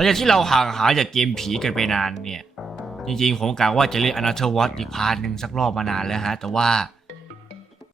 ลังจากที่เราห่างหายจากเกมผีกันไปนานเนี่ย จริงๆ ผมกะว่าจะเล่นอนาเธอร์วอตอีกพาร์ทหนึ่งสักรอบมานานแล้วฮะ แต่ว่า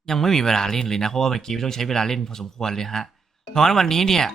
ยังไม่มีเวลาเล่นเลยนะ เพราะว่าเป็นเกมต้องใช้เวลาเล่นพอสมควรเลยฮะ เพราะฉะนั้นวันนี้เนี่ย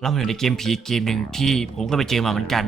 เราอยู่ในเกมผีเกมหนึ่งที่ผมก็ไปเจอมาเหมือนกัน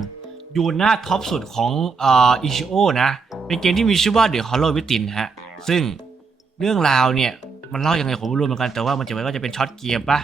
อยู่หน้าท็อปสุดของอิชิโอนะ เป็นเกมที่มีชื่อว่า The Hollow Within ฮะ ซึ่งเรื่องราวเนี่ยมันเล่ายังไงผมไม่รู้เหมือนกันแต่ว่ามันจะไว้ก็จะเป็นช็อตเกมปะ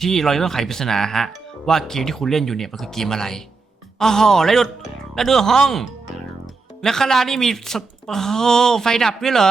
ที่เราจะต้องไขปริศนาฮะว่าเกมที่คุณเล่นอยู่เนี่ยมันคือเกมอะไร โอ๋อแล้วดูแล้วดูห้อง แล้วข้างล่างนี่มีสโอ้โหไฟดับด้วยเหรอ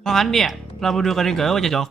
เพราะงั้นเนี่ย เรามาดูกันดีกว่าว่าจะสยอง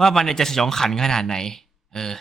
ว่ามันเนี่ยจะสยองขันขนาดไหน เออ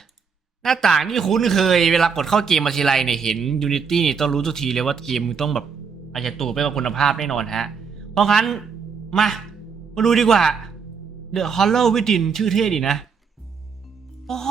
หน้าต่างที่คุ้นเคยเวลากดเข้าเกมมาทีไรเนี่ยเห็น Unity นี่ต้องรู้ทุกทีเลยว่าเกมมันต้องแบบอาจจะตูไปกับคุณภาพแน่นอนฮะ เพราะงั้นมา มาดูดีกว่า The Hollow Within ชื่อเท่ดีนะ โอ้โห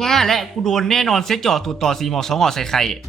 ว่าและกูโดนแน่นอนเซตจ่อตูดต่อสีหมอกสองหอใส่ไข่อะ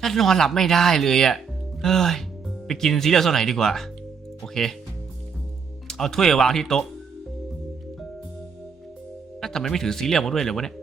ถ้านอนหลับไม่ได้เลยอะเฮ้ยไปกินซีเรียลสักหนดีกว่า โอเค เอาถ้วยวางที่โต๊ะแล้วทำไมไม่ถือซีเรียลมาด้วยเลยวะเนี่ย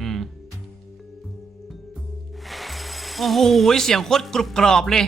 อืมโอ้โหเสียงโคตรกรุบกรอบเลย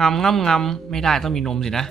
งำงำงำไม่ได้ต้องมีนมสินะ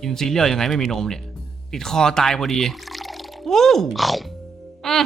กินซีเรียลยังไงไม่มีนมเนี่ย ติดคอตายพอดีวู้ อืม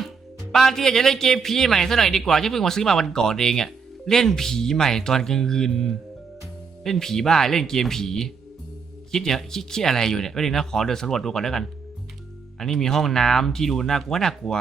บางทีอาจจะเล่นเกมผีใหม่ซะหน่อยดีกว่าที่เพิ่งมาซื้อมาวันก่อนเองอะเล่นผีใหม่ตอนกลางคืนเล่นผีบ้าเล่นเกมผี คิดเนี่ยคิดคิดอะไรอยู่เนี่ยไม่ด้นะขอเดินสำรวจดูก่อนแล้วกัน อันนี้มีห้องน้ำที่ดูน่ากลัวน่ากลัว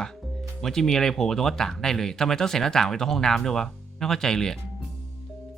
มือนจะมีอะไรโผล่ตรงหน้าต่างได้เลยทำไมต้องเสียหน้าต่างไว้ตรงห้องน้ำด้วยวะไม่เข้าใจเลย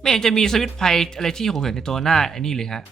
ไม่เห็นจะมีสวิตช์ไฟอะไรที่ผมเห็นในตัวหน้าไอ้นี่เลยฮะ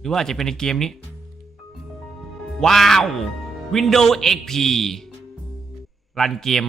หรือว่าอาจจะเป็นในเกมนี้ ว้าว Windows XP รันเกม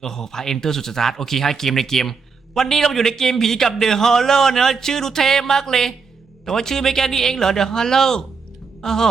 โอ้โหพา Enter สุดสตาร์ท โอเคฮะเกมในเกม วันนี้เราอยู่ในเกมผีกับ The Horror นะ ชื่อดูเท่มากเลย แต่ว่าชื่อไม่แค่นี้เองเหรอ The Horror โอ้โห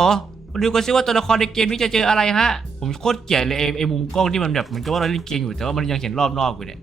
มาดูกันซิว่าตัวละครในเกมนี้จะเจออะไรฮะ ผมโคตรเกลียดเลยไอ้ไอ้มุมกล้องที่มันแบบเหมือนกับว่าเราเล่นเกมอยู่แต่ว่ามันยังเห็นรอบนอกอยู่เนี่ย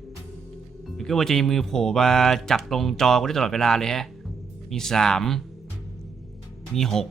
มันก็ว่าจะมีมือโผล่มาจับตรงจอกูได้ตลอดเวลาเลยฮะ มีสามมีหก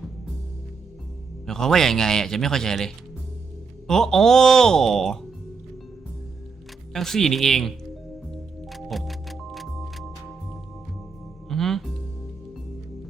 หมายความว่าอย่างไงอะจะไม่เข้าใจเลย โอ้โอ้ทั้งสี่นี่เองหกอือฮึ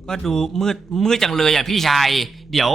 ก็ดูมืดมืดจังเลยอะพี่ชาย เดี๋ยว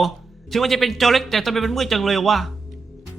ถึงมันจะเป็นจอเล็กแต่ทำไมมันมืดจังเลยวะ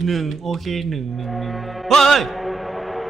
หนึ่งโอเคหนึ่งหนึ่งหนึ่งเฮ้ย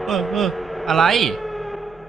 เออเอออะไร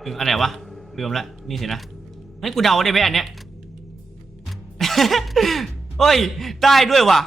หนึ่งอันไหนวะลืมละนี่สินะให้กูเดาได้ไหมอันเนี้ย เฮ้ย ได้ด้วยว่ะ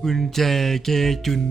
กุญแจเกจุน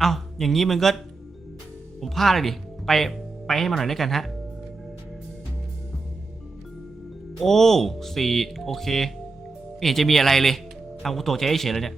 เอ้าอย่างนี้มันก็ ผมพลาดเลยดิ ไป ไปให้มันหน่อยแล้วกันฮะ โอ้สี่โอเค ไม่เห็นจะมีอะไรเลยทำกูตกใจเฉยๆแล้วเนี่ย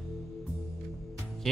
โอเค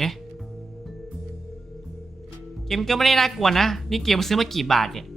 เกมก็ไม่ได้น่ากลัวนะ นี่เกมซื้อมากี่บาทเนี่ย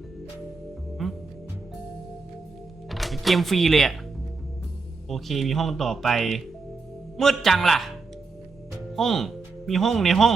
หึเกมฟรีเลยอะ โอเคมีห้องต่อไป มืดจังล่ะ ห้อง มีห้องในห้อง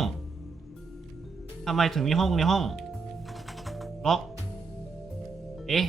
ทำไมถึงมีห้องในห้องล็อกเอ๊ะ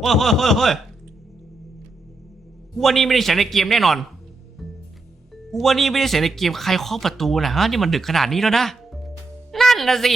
โอ้ยเฮ้ยเฮ้ยเฮ้ยกูว่านี่ไม่ได้เสียงในเกมแน่นอนกูว่านี่ไม่ได้เสียงในเกมใครเคาะประตูนะฮะนี่มันดึกขนาดนี้แล้วนะ นั่นนะสิ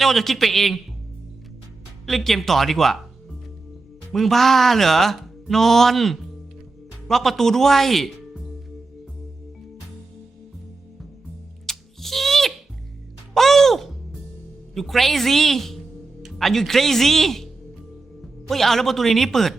เจ้าจะคิดไปเอง เล่นเกมต่อดีกว่า มึงบ้าเหรอ นอนล็อกประตูด้วยฮีดโอ้ you crazy are you crazy เฮ้ยเอาแล้วประตูในนี้เปิด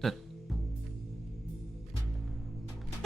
เปิด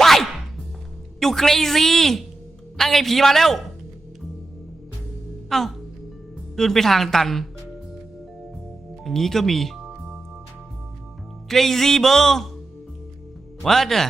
Why you crazy นั่งไงผีมาแล้ว เอ้า เดินไปทางตัน อย่างนี้ก็มี crazy bro what the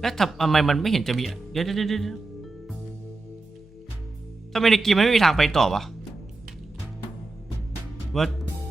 แล้วทำไมมันไม่เห็นจะมีเดี๋ยวเดี๋ยวเดี๋ยวเดี๋ยวทำไมในเกมมันไม่มีทางไปต่อวะว่า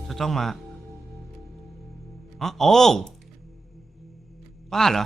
จะต้องมาอ๋อโอ้บ้าเหรอ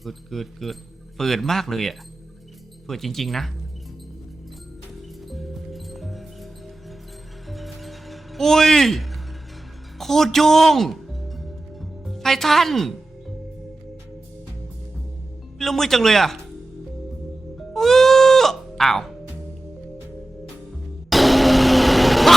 เกิดเกิดเกิดเปิดมากเลยอะ เปิดจริง ๆ นะ อุ้ย โคตรโยงไททันแล้วมืดจังเลยอะอ้าวไป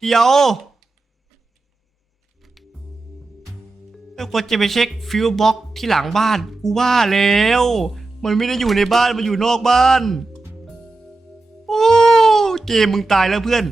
เดี๋ยวแล้วควรจะไปเช็คฟิวบ็อกที่หลังบ้าน กูว่าแล้ว มันไม่ได้อยู่ในบ้าน มันอยู่นอกบ้าน เกมมึงตายแล้วเพื่อน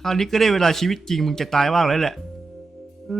คราวนี้ก็ได้เวลาชีวิตจริงมึงจะตายบ้างแล้วแหละเอ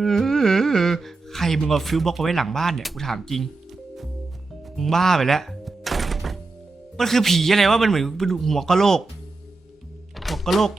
อใครมึงเอาฟิวบ็อกมาไว้หลังบ้านเนี่ยกูถามจริง มึงบ้าไปแล้ว มันคือผีอะไรวะมันเหมือนเป็นหัวกะโหลก หัวกะโหลก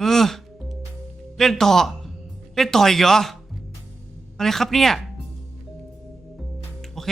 เออ เล่นต่อ เล่นต่ออีกเหรอ อะไรครับเนี่ย โอเค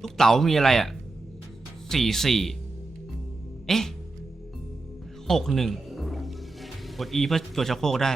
ลูกเต๋ามีอะไรอะ สี่สี่เอ๊ะหกหนึ่งกด E เพื่อกดชักโครกได้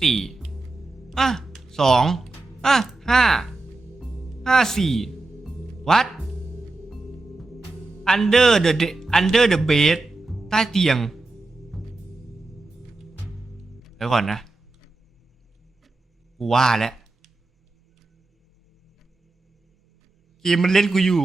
สี่อะสองอะห้าห้าสี่วัด under the under the bed ใต้เตียงเดี๋ยวก่อนนะ กูว่าแล้ว เกมมันเล่นกูอยู่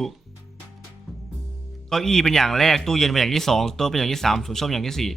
เก้าอี้เป็นอย่างแรกตู้เย็นเป็นอย่างที่สองโต๊ะเป็นอย่างที่สามถุงส้วมอย่างที่สี่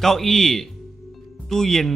เก้าอี้ ตู้เย็น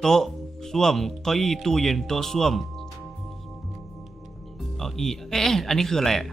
โต๊ะส้วมเก้าอี้ตู้เย็นโต๊ะส้วมเก้าอี้เอ๊ะอันนี้คืออะไรอะ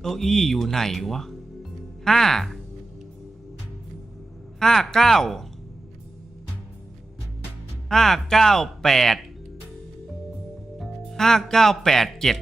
เก้าอี้อยู่ไหนวะห้าห้าเก้าห้าเก้าแปดห้าเก้าแปดเจ็ด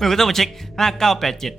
มันก็ต้องมาเช็คห้าเก้าแปดเจ็ด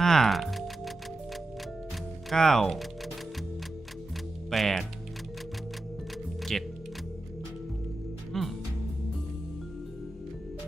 ห้าเก้าแปดเจ็ดอืม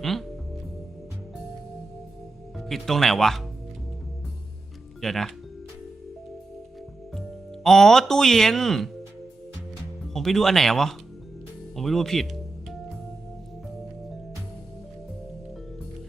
อืมผิดตรงไหนวะ เดี๋ยวนะ อ๋อ ตู้เย็น ผมไปดูอันไหนวะ ผมไม่รู้ผิด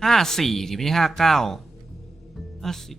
ห้าสี่ที่ไม่ใช่ห้าเก้าห้าสี่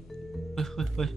เฮ้ยเฮ้ยเฮ้ย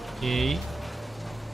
โอเค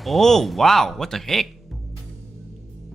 โอ้ว้าว what the heck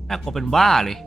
น่ากลัวเป็นบ้าเลย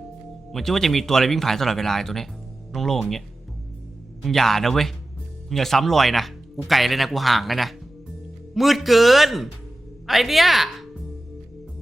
เหมือนจะว่าจะมีตัวอะไรวิ่งผ่านตลอดเวลาตัวเนี้ยโล่งๆอย่างเงี้ยมึงอย่านะเว้ยมึงอย่าซ้ำรอยนะกูไกลเลยนะกูห่างเลยนะมืดเกินไอเนี่ย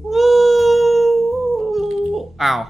วู้ อ้าว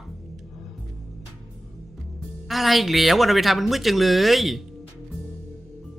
อะไรอีกแล้ววันเวทามันมืดจังเลย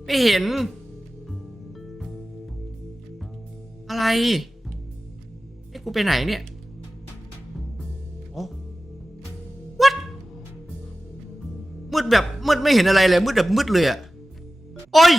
ไม่เห็น อะไรให้กูไปไหนเนี่ยโอ้ what มืดแบบมืดไม่เห็นอะไรเลยมืดแบบมืดเลยอะโอ้ย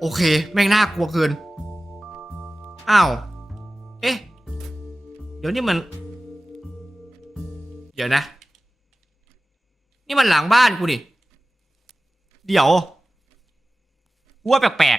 โอเค แม่งน่ากลัวเกิน อ้าว เอ๊ะ เดี๋ยวนี่มัน เดี๋ยวนะ นี่มันหลังบ้านกูดิ เดี๋ยวกูว่าแปลก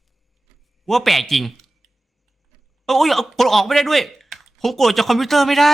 ๆกูว่าแปลกจริง เอยโอ้ยกดออกไม่ได้ด้วย ผมกดจากคอมพิวเตอร์ไม่ได้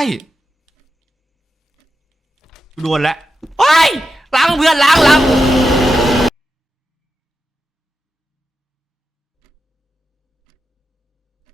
กูโดนแล้วโอ้ยล้างเพื่อนล้างล้าง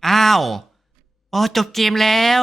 อ้าว อ๋อ จบเกมแล้ว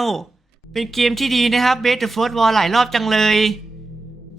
เป็นเกมที่ดีนะครับ b e t the First War หลายรอบจังเลย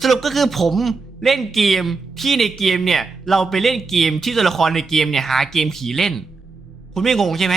สรุปก็คือผมเล่นเกมที่ในเกมเนี่ย เราไปเล่นเกมที่ตัวละครในเกมเนี่ยหาเกมผีเล่น คุณไม่งงใช่ไหม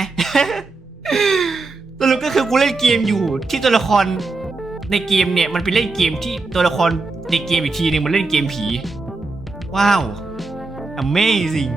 สรุปก็คือกูเล่นเกมอยู่ที่ตัวละครในเกมเนี่ยมันไปเล่นเกมที่ตัวละครในเกมอีกทีหนึงมันเล่นเกมผี ว้าว amazing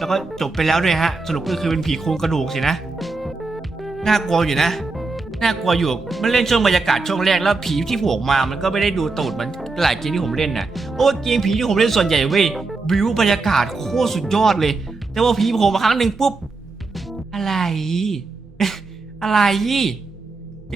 แล้วก็จบไปแล้วด้วยฮะ สรุปก็คือเป็นผีโครงกระดูกสินะ น่ากลัวอยู่นะ น่ากลัวอยู่ มันเล่นช่วงบรรยากาศช่วงแรกแล้วผีที่โผล่มา มันก็ไม่ได้ดูตูดเหมือนหลายเกมที่ผมเล่นนะโอ้เกมผีที่ผมเล่นส่วนใหญ่เว้ยบิวบรรยากาศโคตรสุดยอดเลย แต่ว่าผีโผล่มาครั้งหนึ่งปุ๊บ อะไร อะไร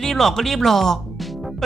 รีบหลอกก็รีบหลอก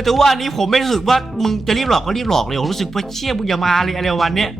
แต่ว่าอันนี้ผมไม่รู้สึกว่ามึงจะรีบหลอกก็รีบหลอกเลยผมรู้สึกว่าเชี่ยมึงอย่ามาเลยอะไรวันเนี้ย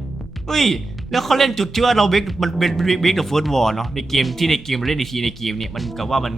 เฮ้ย แล้วเขาเล่นจุดที่ว่าเราเบรกมันเป็นเบรกเดอะเฟิร์สวอร์เนาะในเกมที่ในเกมเราเล่นอีกทีในเกมเนี่ยมันกับว่ามัน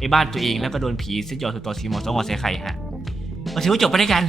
ในบ้านตัวเองแล้วก็โดนผีเซตยอสุดต่อซีมอสองหอใส่ไข่ฮะมาถือว่าจบไปด้วยกัน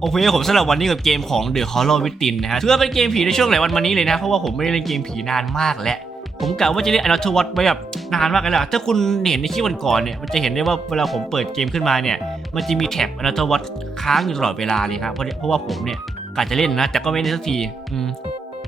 โอเคผมสำหรับวันนี้กับเกมของ The Horror Within นะฮะถือว่าเป็นเกมผีในช่วงหลายวันมานี้เลยนะเพราะว่าผมไม่ได้เล่นเกมผีนานมากแล้วผมกะว่าจะเล่น Another World ไว้แบบนานมากเลยแหละถ้าคุณเห็นในคลิปวันก่อนเนี่ยมันจะเห็นได้ว่าเวลาผมเปิดเกมขึ้นมาเนี่ย มันจะมีแท็บ Another World ค้างอยู่ตลอดเวลาเลยครับเพราะเพราะว่าผมเนี่ยกะจะเล่นนะ แต่ก็ไม่ได้สักทีอืม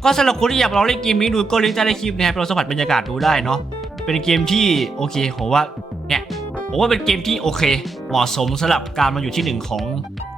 ก็สำหรับคนที่อยากลองเล่นเกมนี้ดูก็ลิงก์ใต้คลิปนะครับไปลองสัมผัสบรรยากาศดูได้เนาะเป็นเกมที่โอเคผมว่าเนี่ยผมว่าเป็นเกมที่โอเค เหมาะสมสำหรับการมาอยู่ที่หนึ่งของ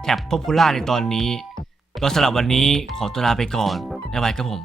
แท็บ Popular ในตอนนี้ ก็สำหรับวันนี้ขอตัวลาไปก่อนบ๊ายบายครับผม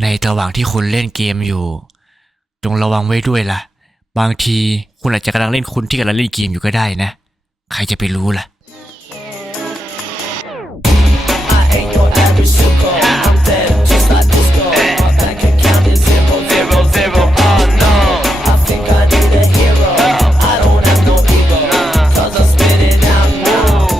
ในระหว่างที่คุณเล่นเกมอยู่ จงระวังไว้ด้วยล่ะ บางทีคุณอาจจะกำลังเล่นคุณที่กำลังเล่นเกมอยู่ก็ได้นะ ใครจะไปรู้ล่ะ